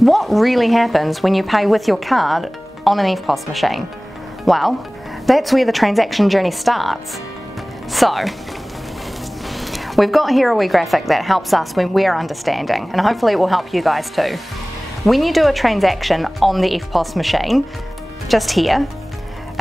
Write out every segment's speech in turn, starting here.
What really happens when you pay with your card on an EFTPOS machine? Well, that's where the transaction journey starts. So, we've got here a wee graphic that helps us when we're understanding, and hopefully it will help you guys too. When you do a transaction on the EFTPOS machine, just here,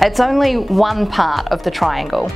it's only one part of the triangle.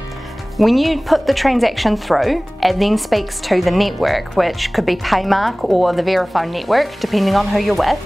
When you put the transaction through, it then speaks to the network, which could be Paymark or the Verifone network, depending on who you're with,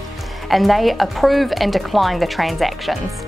and they approve and decline the transactions.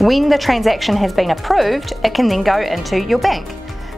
When the transaction has been approved, it can then go into your bank.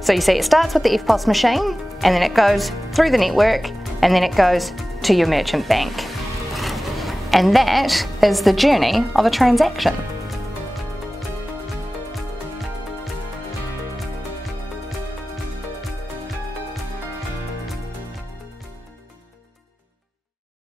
So you see it starts with the EFTPOS machine, and then it goes through the network, and then it goes to your merchant bank. And that is the journey of a transaction.